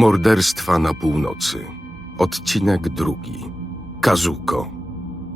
Morderstwa na północy. Odcinek drugi. Kazuko.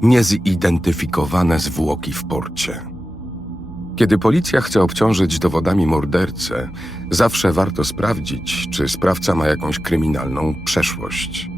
Niezidentyfikowane zwłoki w porcie. Kiedy policja chce obciążyć dowodami mordercę, zawsze warto sprawdzić, czy sprawca ma jakąś kryminalną przeszłość.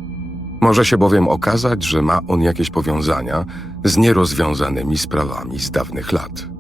Może się bowiem okazać, że ma on jakieś powiązania z nierozwiązanymi sprawami z dawnych lat.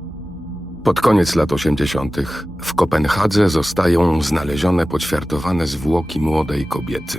Pod koniec lat 80. w Kopenhadze zostają znalezione poćwiartowane zwłoki młodej kobiety.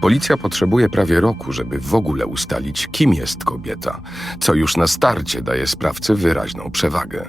Policja potrzebuje prawie roku, żeby w ogóle ustalić, kim jest kobieta, co już na starcie daje sprawcy wyraźną przewagę.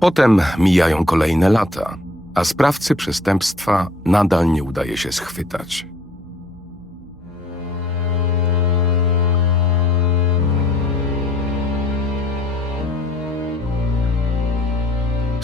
Potem mijają kolejne lata, a sprawcy przestępstwa nadal nie udaje się schwytać.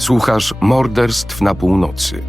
Słuchasz Morderstw na północy.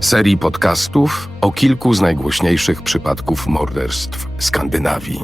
Serii podcastów o kilku z najgłośniejszych przypadków morderstw Skandynawii.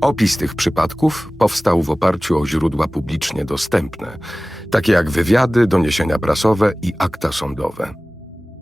Opis tych przypadków powstał w oparciu o źródła publicznie dostępne, takie jak wywiady, doniesienia prasowe i akta sądowe.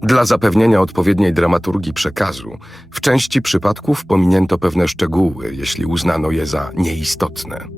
Dla zapewnienia odpowiedniej dramaturgii przekazu, w części przypadków pominięto pewne szczegóły, jeśli uznano je za nieistotne.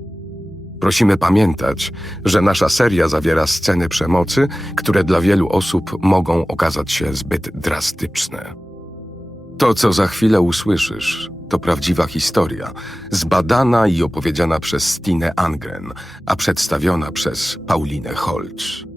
Prosimy pamiętać, że nasza seria zawiera sceny przemocy, które dla wielu osób mogą okazać się zbyt drastyczne. To, co za chwilę usłyszysz, to prawdziwa historia, zbadana i opowiedziana przez Stine Angren, a przedstawiona przez Paulinę Holcz.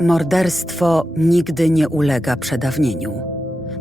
Morderstwo nigdy nie ulega przedawnieniu.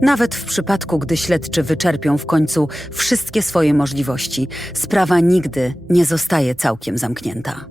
Nawet w przypadku, gdy śledczy wyczerpią w końcu wszystkie swoje możliwości, sprawa nigdy nie zostaje całkiem zamknięta.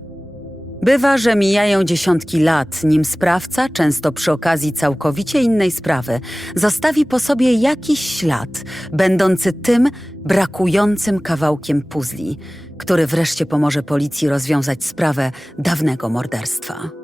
Bywa, że mijają dziesiątki lat, nim sprawca, często przy okazji całkowicie innej sprawy, zostawi po sobie jakiś ślad, będący tym brakującym kawałkiem puzli, który wreszcie pomoże policji rozwiązać sprawę dawnego morderstwa.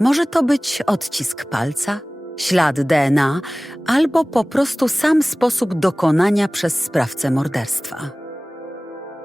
Może to być odcisk palca, ślad DNA albo po prostu sam sposób dokonania przez sprawcę morderstwa.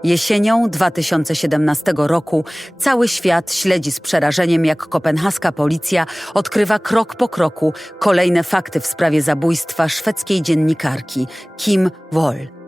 Jesienią 2017 roku cały świat śledzi z przerażeniem, jak kopenhaska policja odkrywa krok po kroku kolejne fakty w sprawie zabójstwa szwedzkiej dziennikarki Kim Wol.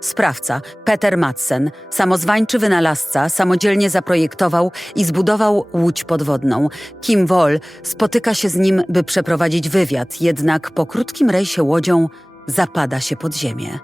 Sprawca, Peter Madsen, samozwańczy wynalazca, samodzielnie zaprojektował i zbudował łódź podwodną. Kim Wol spotyka się z nim, by przeprowadzić wywiad, jednak po krótkim rejsie łodzią zapada się pod ziemię.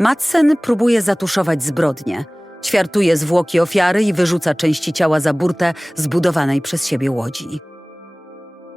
Madsen próbuje zatuszować zbrodnię. Ćwiartuje zwłoki ofiary i wyrzuca części ciała za burtę zbudowanej przez siebie łodzi.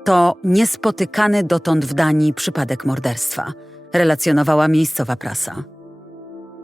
To niespotykany dotąd w Danii przypadek morderstwa, relacjonowała miejscowa prasa.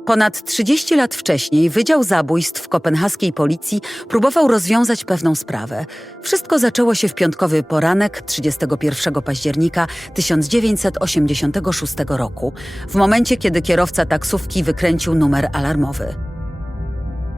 Ponad 30 lat wcześniej Wydział Zabójstw kopenhaskiej policji próbował rozwiązać pewną sprawę. Wszystko zaczęło się w piątkowy poranek 31 października 1986 roku, w momencie kiedy kierowca taksówki wykręcił numer alarmowy.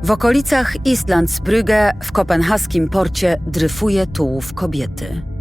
W okolicach Islandsbrügge w kopenhaskim porcie dryfuje tułów kobiety.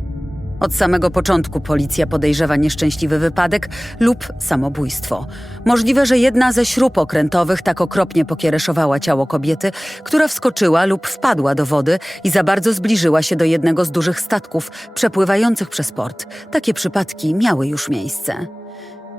Od samego początku policja podejrzewa nieszczęśliwy wypadek lub samobójstwo. Możliwe, że jedna ze śrub okrętowych tak okropnie pokiereszowała ciało kobiety, która wskoczyła lub wpadła do wody i za bardzo zbliżyła się do jednego z dużych statków przepływających przez port. Takie przypadki miały już miejsce.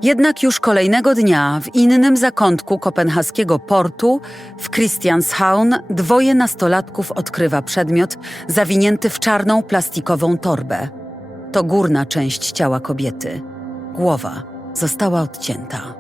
Jednak już kolejnego dnia w innym zakątku kopenhaskiego portu, w Christianshavn, dwoje nastolatków odkrywa przedmiot zawinięty w czarną plastikową torbę. To górna część ciała kobiety. Głowa została odcięta.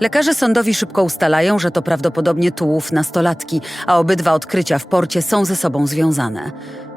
Lekarze sądowi szybko ustalają, że to prawdopodobnie tułów nastolatki, a obydwa odkrycia w porcie są ze sobą związane.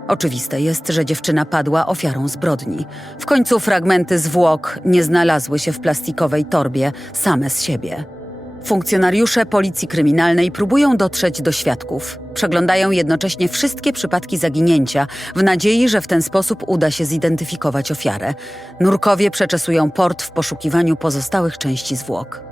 Oczywiste jest, że dziewczyna padła ofiarą zbrodni. W końcu fragmenty zwłok nie znalazły się w plastikowej torbie same z siebie. Funkcjonariusze policji kryminalnej próbują dotrzeć do świadków. Przeglądają jednocześnie wszystkie przypadki zaginięcia, w nadziei, że w ten sposób uda się zidentyfikować ofiarę. Nurkowie przeczesują port w poszukiwaniu pozostałych części zwłok.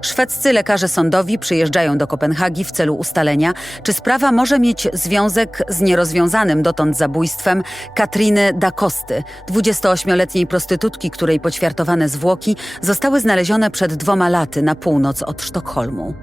Szwedzcy lekarze sądowi przyjeżdżają do Kopenhagi w celu ustalenia, czy sprawa może mieć związek z nierozwiązanym dotąd zabójstwem Katriny da Kosty, 28-letniej prostytutki, której poćwiartowane zwłoki zostały znalezione przed dwoma laty na północ od Sztokholmu.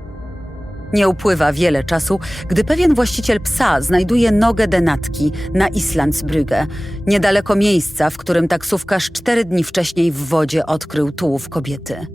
Nie upływa wiele czasu, gdy pewien właściciel psa znajduje nogę denatki na Islandsbrügge, niedaleko miejsca, w którym taksówkarz cztery dni wcześniej w wodzie odkrył tułów kobiety.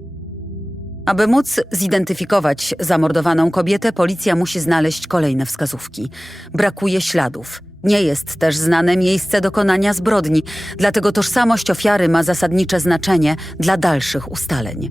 Aby móc zidentyfikować zamordowaną kobietę, policja musi znaleźć kolejne wskazówki. Brakuje śladów. Nie jest też znane miejsce dokonania zbrodni, dlatego tożsamość ofiary ma zasadnicze znaczenie dla dalszych ustaleń.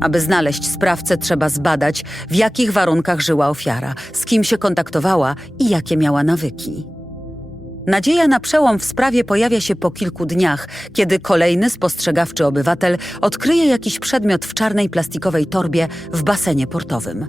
Aby znaleźć sprawcę, trzeba zbadać, w jakich warunkach żyła ofiara, z kim się kontaktowała i jakie miała nawyki. Nadzieja na przełom w sprawie pojawia się po kilku dniach, kiedy kolejny spostrzegawczy obywatel odkryje jakiś przedmiot w czarnej plastikowej torbie w basenie portowym.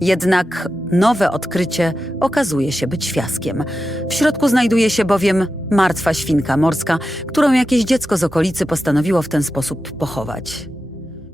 Jednak nowe odkrycie okazuje się być fiaskiem. W środku znajduje się bowiem martwa świnka morska, którą jakieś dziecko z okolicy postanowiło w ten sposób pochować.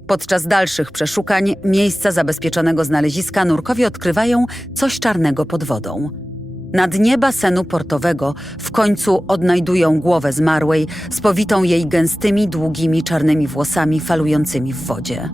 Podczas dalszych przeszukań miejsca zabezpieczonego znaleziska nurkowie odkrywają coś czarnego pod wodą. Na dnie basenu portowego w końcu odnajdują głowę zmarłej, spowitą jej gęstymi, długimi czarnymi włosami falującymi w wodzie.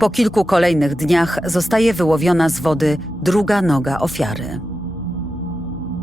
Po kilku kolejnych dniach zostaje wyłowiona z wody druga noga ofiary.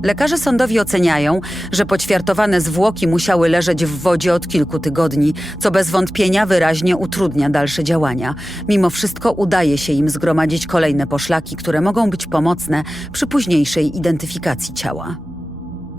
Lekarze sądowi oceniają, że poćwiartowane zwłoki musiały leżeć w wodzie od kilku tygodni, co bez wątpienia wyraźnie utrudnia dalsze działania. Mimo wszystko udaje się im zgromadzić kolejne poszlaki, które mogą być pomocne przy późniejszej identyfikacji ciała.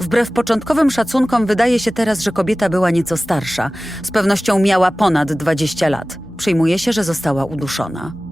Wbrew początkowym szacunkom wydaje się teraz, że kobieta była nieco starsza. Z pewnością miała ponad 20 lat. Przyjmuje się, że została uduszona.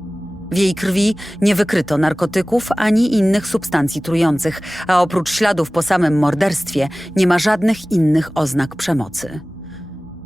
W jej krwi nie wykryto narkotyków ani innych substancji trujących, a oprócz śladów po samym morderstwie nie ma żadnych innych oznak przemocy.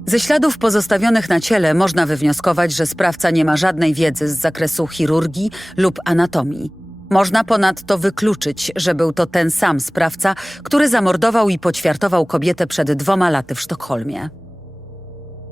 Ze śladów pozostawionych na ciele można wywnioskować, że sprawca nie ma żadnej wiedzy z zakresu chirurgii lub anatomii. Można ponadto wykluczyć, że był to ten sam sprawca, który zamordował i poćwiartował kobietę przed dwoma laty w Sztokholmie.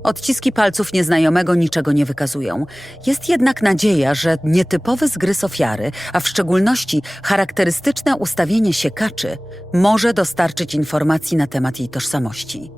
Odciski palców nieznajomego niczego nie wykazują. Jest jednak nadzieja, że nietypowy zgryz ofiary, a w szczególności charakterystyczne ustawienie siekaczy, może dostarczyć informacji na temat jej tożsamości.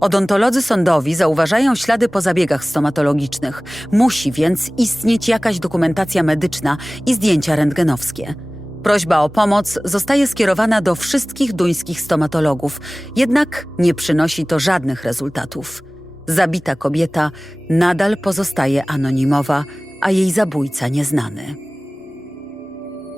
Odontolodzy sądowi zauważają ślady po zabiegach stomatologicznych. Musi więc istnieć jakaś dokumentacja medyczna i zdjęcia rentgenowskie. Prośba o pomoc zostaje skierowana do wszystkich duńskich stomatologów, jednak nie przynosi to żadnych rezultatów. Zabita kobieta nadal pozostaje anonimowa, a jej zabójca nieznany.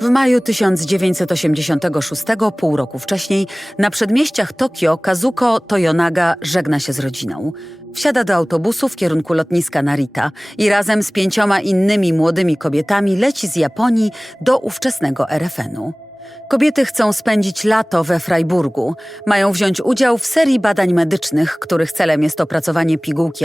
W maju 1986, pół roku wcześniej, na przedmieściach Tokio Kazuko Toyonaga żegna się z rodziną. Wsiada do autobusu w kierunku lotniska Narita i razem z pięcioma innymi młodymi kobietami leci z Japonii do ówczesnego RFN-u. Kobiety chcą spędzić lato we Freiburgu. Mają wziąć udział w serii badań medycznych, których celem jest opracowanie pigułki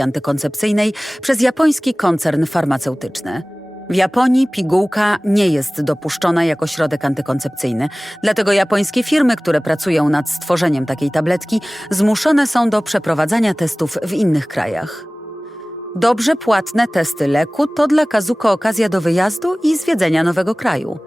antykoncepcyjnej przez japoński koncern farmaceutyczny. W Japonii pigułka nie jest dopuszczona jako środek antykoncepcyjny, dlatego japońskie firmy, które pracują nad stworzeniem takiej tabletki, zmuszone są do przeprowadzania testów w innych krajach. Dobrze płatne testy leku to dla Kazuko okazja do wyjazdu i zwiedzenia nowego kraju.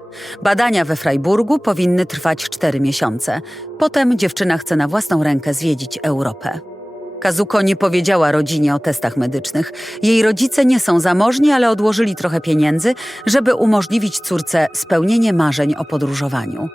Badania we Freiburgu powinny trwać cztery miesiące. Potem dziewczyna chce na własną rękę zwiedzić Europę. Kazuko nie powiedziała rodzinie o testach medycznych. Jej rodzice nie są zamożni, ale odłożyli trochę pieniędzy, żeby umożliwić córce spełnienie marzeń o podróżowaniu.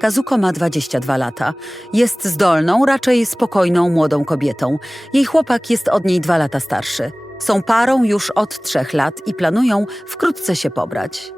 Kazuko ma 22 lata. Jest zdolną, raczej spokojną młodą kobietą. Jej chłopak jest od niej dwa lata starszy. Są parą już od trzech lat i planują wkrótce się pobrać.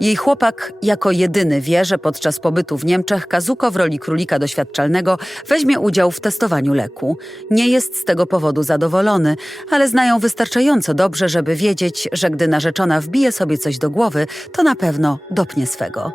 Jej chłopak jako jedyny wie, że podczas pobytu w Niemczech Kazuko w roli królika doświadczalnego weźmie udział w testowaniu leku. Nie jest z tego powodu zadowolony, ale znają wystarczająco dobrze, żeby wiedzieć, że gdy narzeczona wbije sobie coś do głowy, to na pewno dopnie swego.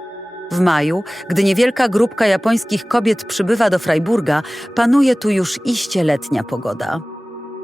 W maju, gdy niewielka grupka japońskich kobiet przybywa do Freiburga, panuje tu już iście letnia pogoda.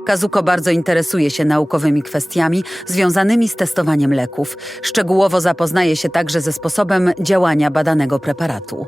Kazuko bardzo interesuje się naukowymi kwestiami związanymi z testowaniem leków. Szczegółowo zapoznaje się także ze sposobem działania badanego preparatu.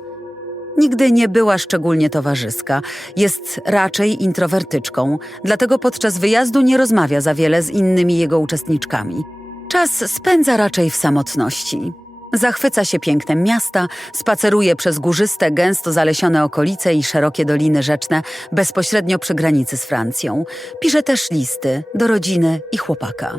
Nigdy nie była szczególnie towarzyska, jest raczej introwertyczką, dlatego podczas wyjazdu nie rozmawia za wiele z innymi jego uczestniczkami. Czas spędza raczej w samotności. Zachwyca się pięknem miasta, spaceruje przez górzyste, gęsto zalesione okolice i szerokie doliny rzeczne bezpośrednio przy granicy z Francją. Pisze też listy do rodziny i chłopaka.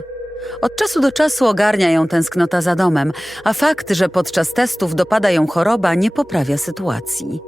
Od czasu do czasu ogarnia ją tęsknota za domem, a fakt, że podczas testów dopada ją choroba, nie poprawia sytuacji.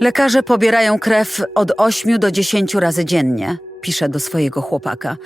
Lekarze pobierają krew od 8 do 10 razy dziennie, pisze do swojego chłopaka.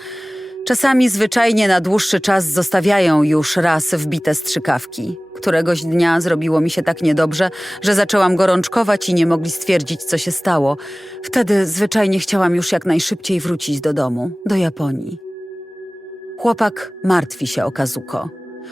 Czasami zwyczajnie na dłuższy czas zostawiają już raz wbite strzykawki. Któregoś dnia zrobiło mi się tak niedobrze, że zaczęłam gorączkować i nie mogli stwierdzić, co się stało. Wtedy zwyczajnie chciałam już jak najszybciej wrócić do domu, do Japonii. Chłopak martwi się o Kazuko.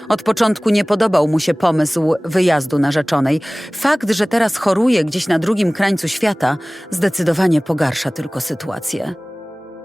Od początku nie podobał mu się pomysł wyjazdu narzeczonej. Fakt, że teraz choruje gdzieś na drugim krańcu świata, zdecydowanie pogarsza tylko sytuację.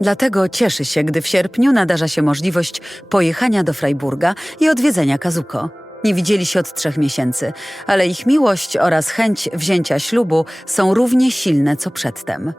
Dlatego cieszy się, gdy w sierpniu nadarza się możliwość pojechania do Freiburga i odwiedzenia Kazuko. Nie widzieli się od trzech miesięcy, ale ich miłość oraz chęć wzięcia ślubu są równie silne co przedtem.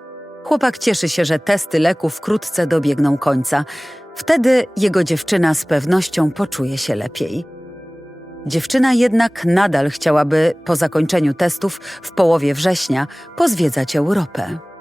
Chłopak cieszy się, że testy leków wkrótce dobiegną końca. Wtedy jego dziewczyna z pewnością poczuje się lepiej. Dziewczyna jednak nadal chciałaby po zakończeniu testów w połowie września pozwiedzać Europę.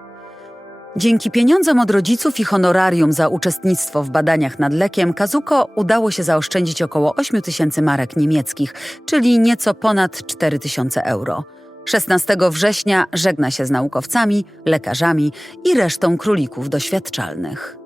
Dzięki pieniądzom od rodziców i honorarium za uczestnictwo w badaniach nad lekiem, Kazuko udało się zaoszczędzić około 8 tysięcy marek niemieckich, czyli nieco ponad 4 tysiące euro. 16 września żegna się z naukowcami, lekarzami i resztą królików doświadczalnych.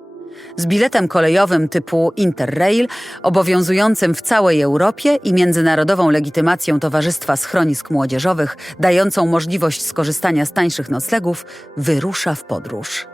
Z biletem kolejowym typu Interrail, obowiązującym w całej Europie i międzynarodową legitymacją Towarzystwa Schronisk Młodzieżowych, dającą możliwość skorzystania z tańszych noclegów, wyrusza w podróż.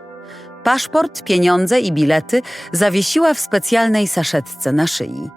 Paszport, pieniądze i bilety zawiesiła w specjalnej saszetce na szyi.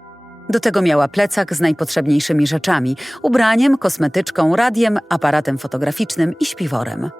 Do tego miała plecak z najpotrzebniejszymi rzeczami: ubraniem, kosmetyczką, radiem, aparatem fotograficznym i śpiworem.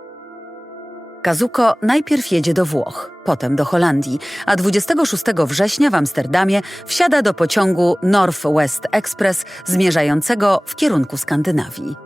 Kazuko najpierw jedzie do Włoch, potem do Holandii, a 26 września w Amsterdamie wsiada do pociągu North-West Express zmierzającego w kierunku Skandynawii.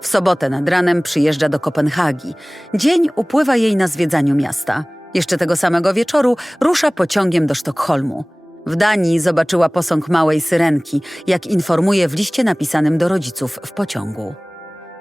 W sobotę nad ranem przyjeżdża do Kopenhagi. Dzień upływa jej na zwiedzaniu miasta. Jeszcze tego samego wieczoru rusza pociągiem do Sztokholmu. W Danii zobaczyła posąg małej syrenki, jak informuje w liście napisanym do rodziców w pociągu.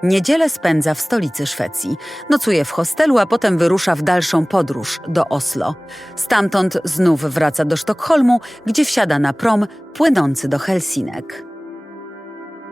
Niedzielę spędza w stolicy Szwecji. Nocuje w hostelu, a potem wyrusza w dalszą podróż do Oslo. Stamtąd znów wraca do Sztokholmu, gdzie wsiada na prom płynący do Helsinek.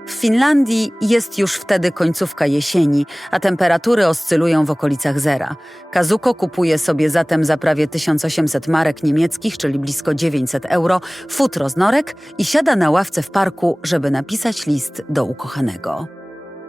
W Finlandii jest już wtedy końcówka jesieni, a temperatury oscylują w okolicach zera. Kazuko kupuje sobie zatem za prawie 1800 marek niemieckich, czyli blisko 900 euro, futro z norek i siada na ławce w parku, żeby napisać list do ukochanego.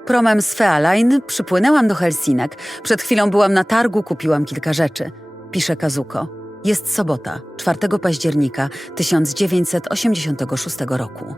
Promem z Fealine przypłynęłam do Helsinek. Przed chwilą byłam na targu, kupiłam kilka rzeczy. Pisze Kazuko. Jest sobota, 4 października 1986 roku.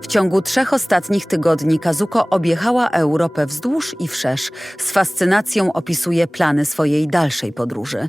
W ciągu trzech ostatnich tygodni Kazuko objechała Europę wzdłuż i wszerz. Z fascynacją opisuje plany swojej dalszej podróży.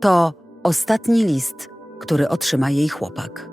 To ostatni list, który otrzyma jej chłopak.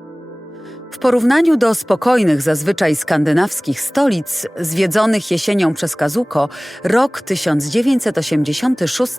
W porównaniu do spokojnych zazwyczaj skandynawskich stolic, zwiedzonych jesienią przez Kazuko, rok 1986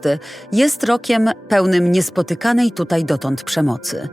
jest rokiem pełnym niespotykanej tutaj dotąd przemocy.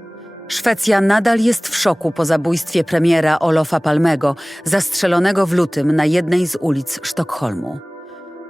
Szwecja nadal jest w szoku po zabójstwie premiera Olofa Palmego, zastrzelonego w lutym na jednej z ulic Sztokholmu.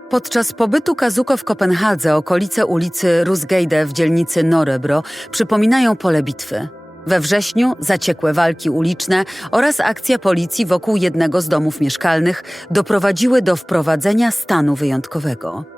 Podczas pobytu Kazuko w Kopenhadze okolice ulicy Rusgejde w dzielnicy Norebro przypominają pole bitwy. We wrześniu zaciekłe walki uliczne oraz akcja policji wokół jednego z domów mieszkalnych doprowadziły do wprowadzenia stanu wyjątkowego.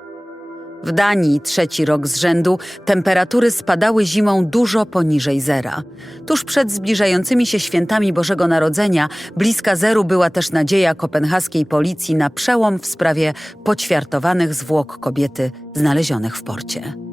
W Danii trzeci rok z rzędu temperatury spadały zimą dużo poniżej zera. Tuż przed zbliżającymi się świętami Bożego Narodzenia bliska zeru była też nadzieja kopenhaskiej policji na przełom w sprawie poćwiartowanych zwłok kobiety znalezionych w porcie.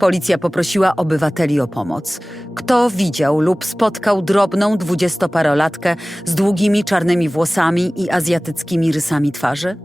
Policja poprosiła obywateli o pomoc. Kto widział lub spotkał drobną dwudziestoparolatkę z długimi czarnymi włosami i azjatyckimi rysami twarzy?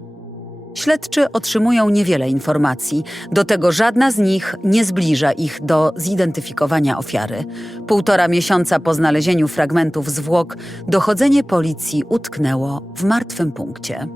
Śledczy otrzymują niewiele informacji, do tego żadna z nich nie zbliża ich do zidentyfikowania ofiary. Półtora miesiąca po znalezieniu fragmentów zwłok, dochodzenie policji utknęło w martwym punkcie.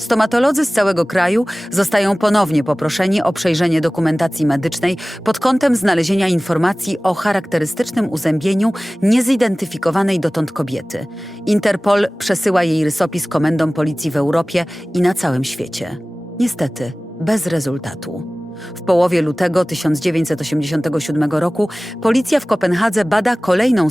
Stomatolodzy z całego kraju zostają ponownie poproszeni o przejrzenie dokumentacji medycznej pod kątem znalezienia informacji o charakterystycznym uzębieniu niezidentyfikowanej dotąd kobiety. Interpol przesyła jej rysopis komendom policji w Europie i na całym świecie. Niestety, bez rezultatu. W połowie lutego 1987 roku policja w Kopenhadze bada kolejną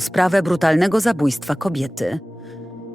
sprawę brutalnego zabójstwa kobiety.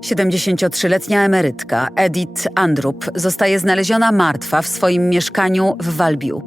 73-letnia emerytka Edith Andrup zostaje znaleziona martwa w swoim mieszkaniu w Walbiu.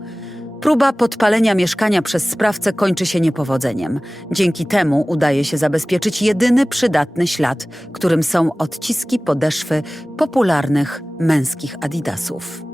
Próba podpalenia mieszkania przez sprawcę kończy się niepowodzeniem. Dzięki temu udaje się zabezpieczyć jedyny przydatny ślad, którym są odciski podeszwy popularnych męskich adidasów.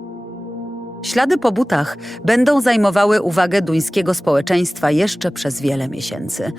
Ślady po butach będą zajmowały uwagę duńskiego społeczeństwa jeszcze przez wiele miesięcy.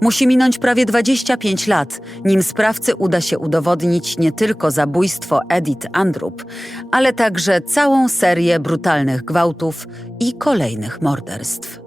Musi minąć prawie 25 lat, nim sprawcy uda się udowodnić nie tylko zabójstwo Edith Andrup, ale także całą serię brutalnych gwałtów i kolejnych morderstw.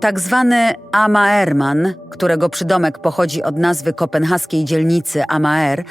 Tak zwany Amaerman, którego przydomek pochodzi od nazwy kopenhaskiej dzielnicy Amaer,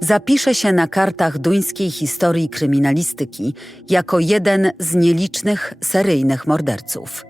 zapisze się na kartach duńskiej historii kryminalistyki jako jeden z nielicznych seryjnych morderców.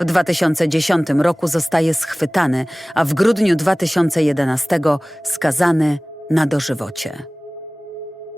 W 2010 roku zostaje schwytany, a w grudniu 2011 skazany na dożywocie.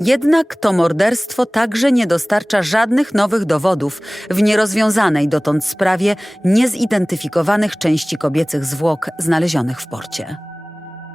Jednak to morderstwo także nie dostarcza żadnych nowych dowodów w nierozwiązanej dotąd sprawie niezidentyfikowanych części kobiecych zwłok znalezionych w porcie.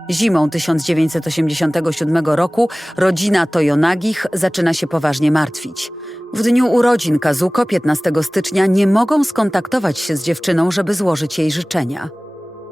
Zimą 1987 roku rodzina Toyonagich zaczyna się poważnie martwić. W dniu urodzin Kazuko 15 stycznia nie mogą skontaktować się z dziewczyną, żeby złożyć jej życzenia.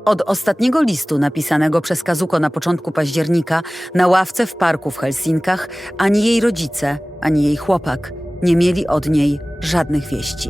Od ostatniego listu napisanego przez Kazuko na początku października na ławce w parku w Helsinkach ani jej rodzice, ani jej chłopak nie mieli od niej żadnych wieści.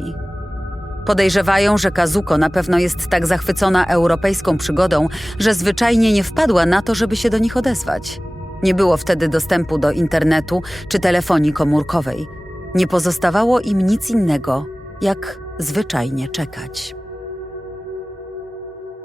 Podejrzewają, że Kazuko na pewno jest tak zachwycona europejską przygodą, że zwyczajnie nie wpadła na to, żeby się do nich odezwać. Nie było wtedy dostępu do internetu czy telefonii komórkowej. Nie pozostawało im nic innego, jak zwyczajnie czekać.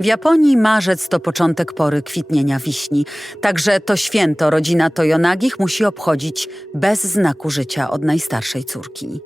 W Japonii marzec to początek pory kwitnienia wiśni, także to święto rodzina Toyonagich musi obchodzić bez znaku życia od najstarszej córki.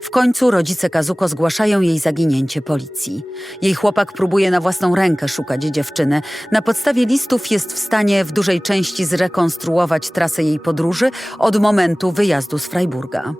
W końcu rodzice Kazuko zgłaszają jej zaginięcie policji. Jej chłopak próbuje na własną rękę szukać dziewczyny. Na podstawie listów jest w stanie w dużej części zrekonstruować trasę jej podróży od momentu wyjazdu z Freiburga.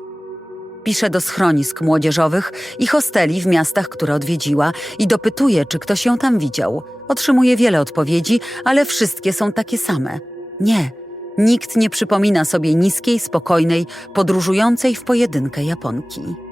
Pisze do schronisk młodzieżowych i hosteli w miastach, które odwiedziła i dopytuje, czy ktoś ją tam widział. Otrzymuje wiele odpowiedzi, ale wszystkie są takie same. Nie, nikt nie przypomina sobie niskiej, spokojnej, podróżującej w pojedynkę Japonki.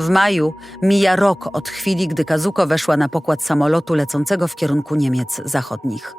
W maju mija rok od chwili, gdy Kazuko weszła na pokład samolotu lecącego w kierunku Niemiec zachodnich.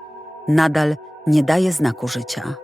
Nadal nie daje znaku życia.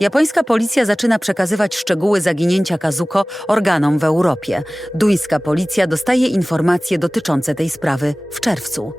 Japońska policja zaczyna przekazywać szczegóły zaginięcia Kazuko organom w Europie. Duńska policja dostaje informacje dotyczące tej sprawy w czerwcu.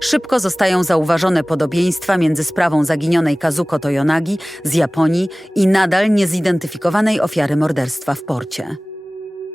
Szybko zostają zauważone podobieństwa między sprawą zaginionej Kazuko Toyonagi z Japonii i nadal niezidentyfikowanej ofiary morderstwa w porcie.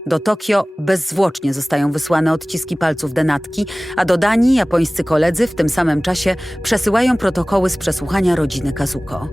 Do Tokio bezzwłocznie zostają wysłane odciski palców denatki, a do Danii japońscy koledzy w tym samym czasie przesyłają protokoły z przesłuchania rodziny Kazuko.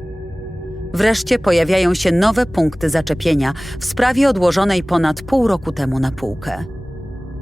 Wreszcie pojawiają się nowe punkty zaczepienia w sprawie odłożonej ponad pół roku temu na półkę.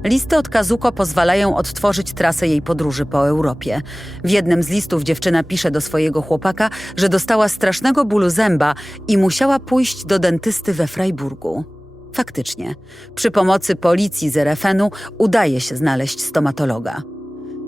Listy od Kazuko pozwalają odtworzyć trasę jej podróży po Europie. W jednym z listów dziewczyna pisze do swojego chłopaka, że dostała strasznego bólu zęba i musiała pójść do dentysty we Freiburgu. Faktycznie, przy pomocy policji z RFN-u udaje się znaleźć stomatologa.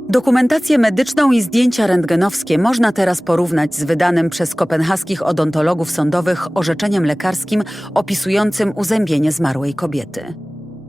Dokumentację medyczną i zdjęcia rentgenowskie można teraz porównać z wydanym przez kopenhaskich odontologów sądowych orzeczeniem lekarskim opisującym uzębienie zmarłej kobiety.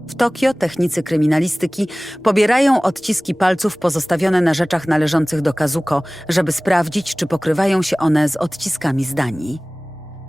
W Tokio technicy kryminalistyki pobierają odciski palców pozostawione na rzeczach należących do Kazuko, żeby sprawdzić, czy pokrywają się one z odciskami z Danii.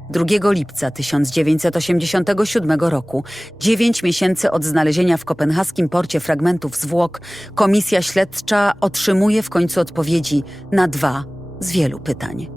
2 lipca 1987 roku, dziewięć miesięcy od znalezienia w kopenhaskim porcie fragmentów zwłok, komisja śledcza otrzymuje w końcu odpowiedzi na dwa z wielu pytań.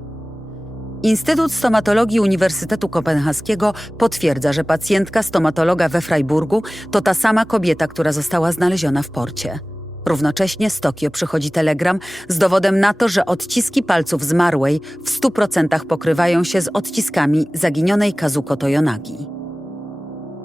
Instytut Stomatologii Uniwersytetu Kopenhaskiego potwierdza, że pacjentka stomatologa we Freiburgu to ta sama kobieta, która została znaleziona w porcie. Równocześnie z Tokio przychodzi telegram z dowodem na to, że odciski palców zmarłej w 100% pokrywają się z odciskami zaginionej Kazuko Toyonagi.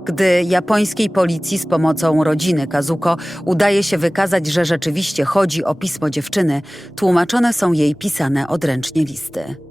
Gdy japońskiej policji z pomocą rodziny Kazuko udaje się wykazać, że rzeczywiście chodzi o pismo dziewczyny, tłumaczone są jej pisane odręcznie listy.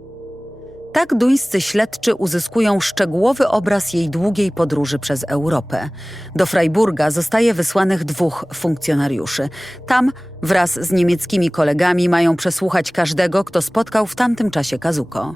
Tak duńscy śledczy uzyskują szczegółowy obraz jej długiej podróży przez Europę. Do Freiburga zostaje wysłanych dwóch funkcjonariuszy. Tam wraz z niemieckimi kolegami mają przesłuchać każdego, kto spotkał w tamtym czasie Kazuko.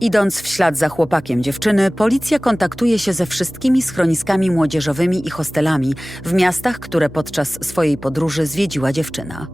Idąc w ślad za chłopakiem dziewczyny, policja kontaktuje się ze wszystkimi schroniskami młodzieżowymi i hostelami w miastach, które podczas swojej podróży zwiedziła dziewczyna.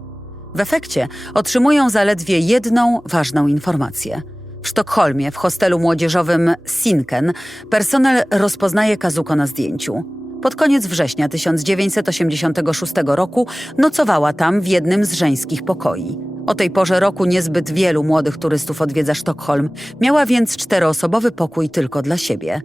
W efekcie otrzymują zaledwie jedną ważną informację. W Sztokholmie, w hostelu młodzieżowym Sinken, personel rozpoznaje Kazuko na zdjęciu. Pod koniec września 1986 roku nocowała tam w jednym z żeńskich pokoi. O tej porze roku niezbyt wielu młodych turystów odwiedza Sztokholm, miała więc czteroosobowy pokój tylko dla siebie.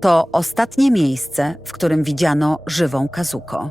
To ostatnie miejsce, w którym widziano żywą Kazuko.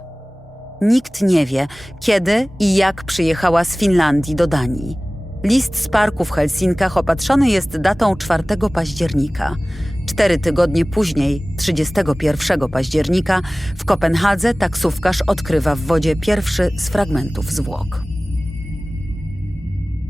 Nikt nie wie, kiedy i jak przyjechała z Finlandii do Danii. List z parku w Helsinkach opatrzony jest datą 4 października. Cztery tygodnie później, 31 października, w Kopenhadze taksówkarz odkrywa w wodzie pierwszy z fragmentów zwłok.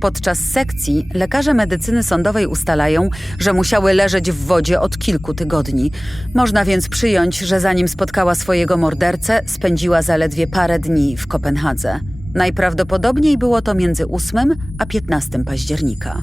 Podczas sekcji lekarze medycyny sądowej ustalają, że musiały leżeć w wodzie od kilku tygodni. Można więc przyjąć, że zanim spotkała swojego mordercę, spędziła zaledwie parę dni w Kopenhadze. Najprawdopodobniej było to między 8 a 15 października.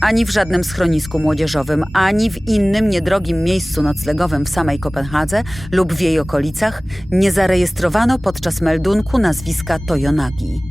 Ani w żadnym schronisku młodzieżowym, ani w innym niedrogim miejscu noclegowym w samej Kopenhadze lub w jej okolicach nie zarejestrowano podczas meldunku nazwiska Toyonagi.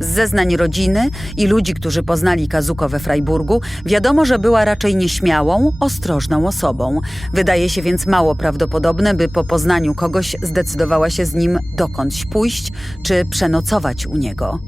Z zeznań rodziny i ludzi, którzy poznali Kazuko we Freiburgu, wiadomo, że była raczej nieśmiałą, ostrożną osobą. Wydaje się więc mało prawdopodobne, by po poznaniu kogoś zdecydowała się z nim dokądś pójść czy przenocować u niego.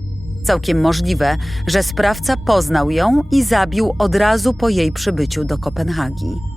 Całkiem możliwe, że sprawca poznał ją i zabił od razu po jej przybyciu do Kopenhagi.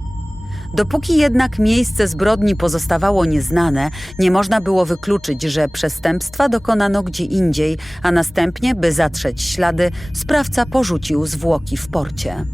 Dopóki jednak miejsce zbrodni pozostawało nieznane, nie można było wykluczyć, że przestępstwa dokonano gdzie indziej, a następnie, by zatrzeć ślady, sprawca porzucił zwłoki w porcie.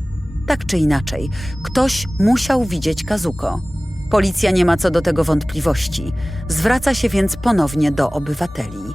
Tak czy inaczej, ktoś musiał widzieć Kazuko. Policja nie ma co do tego wątpliwości. Zwraca się więc ponownie do obywateli.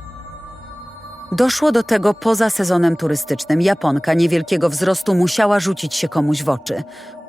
Doszło do tego poza sezonem turystycznym. Japonka niewielkiego wzrostu musiała rzucić się komuś w oczy.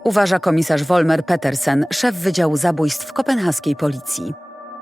Uważa komisarz Wolmer Petersen, szef Wydziału Zabójstw kopenhaskiej policji.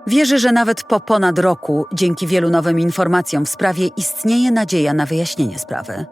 Wierzy, że nawet po ponad roku, dzięki wielu nowym informacjom w sprawie, istnieje nadzieja na wyjaśnienie sprawy.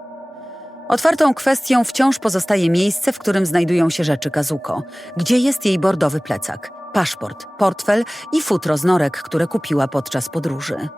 Otwartą kwestią wciąż pozostaje miejsce, w którym znajdują się rzeczy Kazuko. Gdzie jest jej bordowy plecak, paszport, portfel i futro z norek, które kupiła podczas podróży.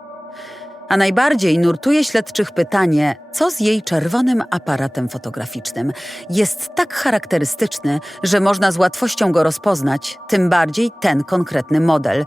A najbardziej nurtuje śledczych pytanie, co z jej czerwonym aparatem fotograficznym. Jest tak charakterystyczny, że można z łatwością go rozpoznać, tym bardziej ten konkretny model.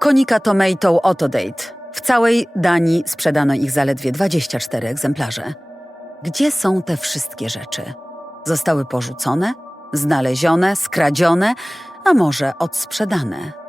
Konica Tomato Autodate. W całej Danii sprzedano ich zaledwie 24 egzemplarze. Gdzie są te wszystkie rzeczy? Zostały porzucone, znalezione, skradzione, a może odsprzedane?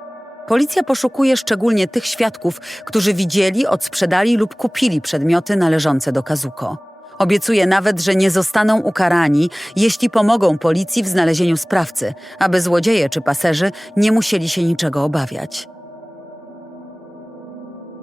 Policja poszukuje szczególnie tych świadków, którzy widzieli, odsprzedali lub kupili przedmioty należące do Kazuko. Obiecuje nawet, że nie zostaną ukarani, jeśli pomogą policji w znalezieniu sprawcy, aby złodzieje czy paserzy nie musieli się niczego obawiać.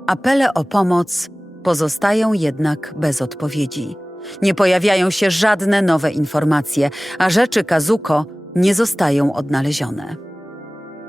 Apele o pomoc pozostają jednak bez odpowiedzi. Nie pojawiają się żadne nowe informacje, a rzeczy Kazuko nie zostają odnalezione.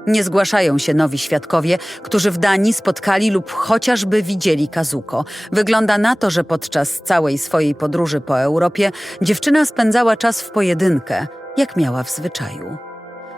Nie zgłaszają się nowi świadkowie, którzy w Danii spotkali lub chociażby widzieli Kazuko. Wygląda na to, że podczas całej swojej podróży po Europie dziewczyna spędzała czas w pojedynkę, jak miała w zwyczaju.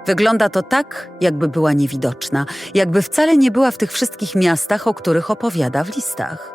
Wygląda to tak, jakby była niewidoczna, jakby wcale nie była w tych wszystkich miastach, o których opowiada w listach.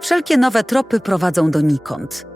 Wszelkie nowe tropy prowadzą donikąd.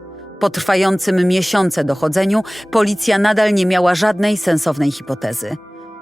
Po trwającym miesiące dochodzeniu policja nadal nie miała żadnej sensownej hipotezy.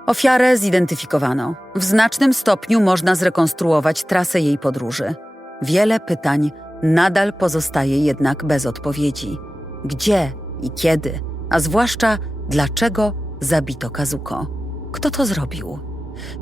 Ofiarę zidentyfikowano. W znacznym stopniu można zrekonstruować trasę jej podróży. Wiele pytań nadal pozostaje jednak bez odpowiedzi. Gdzie i kiedy, a zwłaszcza dlaczego zabito Kazuko? Kto to zrobił?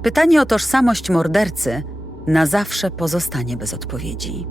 Pytanie o tożsamość mordercy na zawsze pozostanie bez odpowiedzi.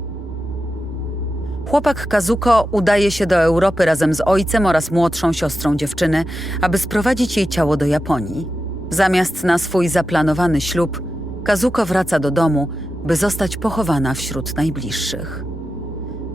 Chłopak Kazuko udaje się do Europy razem z ojcem oraz młodszą siostrą dziewczyny, aby sprowadzić jej ciało do Japonii. Zamiast na swój zaplanowany ślub, Kazuko wraca do domu, by zostać pochowana wśród najbliższych.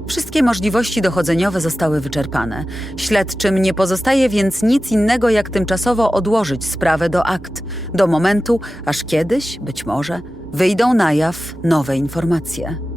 Wszystkie możliwości dochodzeniowe zostały wyczerpane. Śledczym nie pozostaje więc nic innego, jak tymczasowo odłożyć sprawę do akt, do momentu, aż kiedyś, być może, wyjdą na jaw nowe informacje.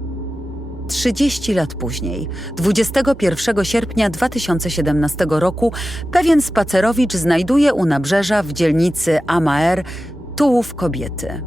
30 lat później, 21 sierpnia 2017 roku, pewien spacerowicz znajduje u nabrzeża w dzielnicy Amaer tułów kobiety.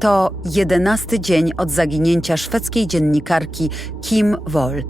To jedenasty dzień od zaginięcia szwedzkiej dziennikarki Kim Wol.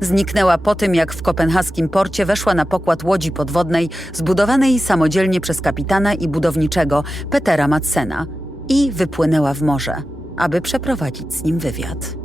Zniknęła po tym, jak w kopenhaskim porcie weszła na pokład łodzi podwodnej zbudowanej samodzielnie przez kapitana i budowniczego Petera Madsena i wypłynęła w morze, aby przeprowadzić z nim wywiad.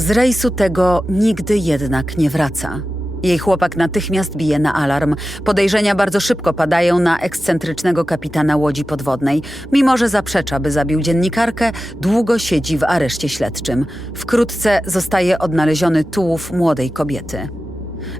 Z rejsu tego nigdy jednak nie wraca. Jej chłopak natychmiast bije na alarm. Podejrzenia bardzo szybko padają na ekscentrycznego kapitana łodzi podwodnej. Mimo, że zaprzecza, by zabił dziennikarkę, długo siedzi w areszcie śledczym. Wkrótce zostaje odnaleziony tułów młodej kobiety.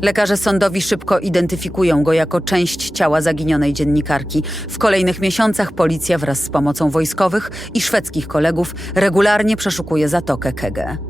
Lekarze sądowi szybko identyfikują go jako część ciała zaginionej dziennikarki. W kolejnych miesiącach policja wraz z pomocą wojskowych i szwedzkich kolegów regularnie przeszukuje Zatokę Kege.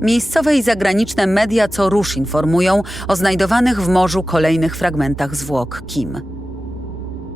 Miejscowe i zagraniczne media co rusz informują o znajdowanych w morzu kolejnych fragmentach zwłok Kim.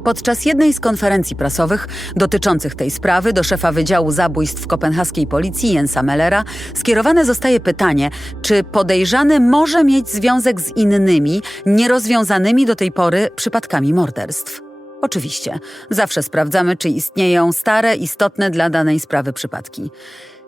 Podczas jednej z konferencji prasowych dotyczących tej sprawy do szefa Wydziału Zabójstw kopenhaskiej policji Jensa Mellera skierowane zostaje pytanie, czy podejrzany może mieć związek z innymi, nierozwiązanymi do tej pory przypadkami morderstw. Oczywiście, zawsze sprawdzamy, czy istnieją stare, istotne dla danej sprawy przypadki.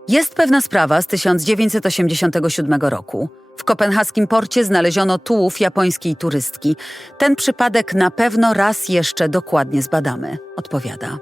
Jest pewna sprawa z 1987 roku. W kopenhaskim porcie znaleziono tułów japońskiej turystki. Ten przypadek na pewno raz jeszcze dokładnie zbadamy, odpowiada.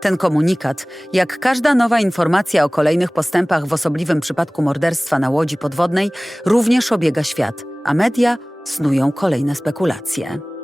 Ten komunikat, jak każda nowa informacja o kolejnych postępach w osobliwym przypadku morderstwa na łodzi podwodnej, również obiega świat, a media snują kolejne spekulacje.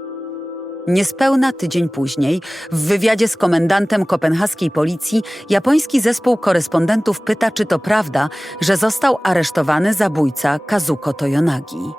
Niespełna tydzień później, w wywiadzie z komendantem kopenhaskiej policji, japoński zespół korespondentów pyta, czy to prawda, że został aresztowany zabójca Kazuko Toyonagi.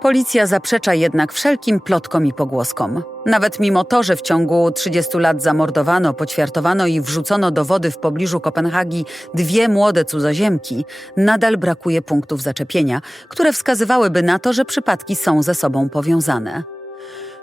Policja zaprzecza jednak wszelkim plotkom i pogłoskom. Nawet mimo to, że w ciągu 30 lat zamordowano, poćwiartowano i wrzucono do wody w pobliżu Kopenhagi dwie młode cudzoziemki, nadal brakuje punktów zaczepienia, które wskazywałyby na to, że przypadki są ze sobą powiązane.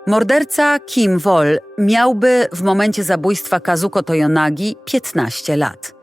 Morderca Kim Wol miałby w momencie zabójstwa Kazuko Toyonagi 15 lat.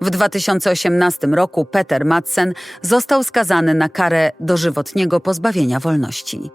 W 2018 roku Peter Madsen został skazany na karę dożywotniego pozbawienia wolności.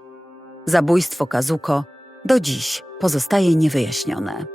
Zabójstwo Kazuko do dziś pozostaje niewyjaśnione.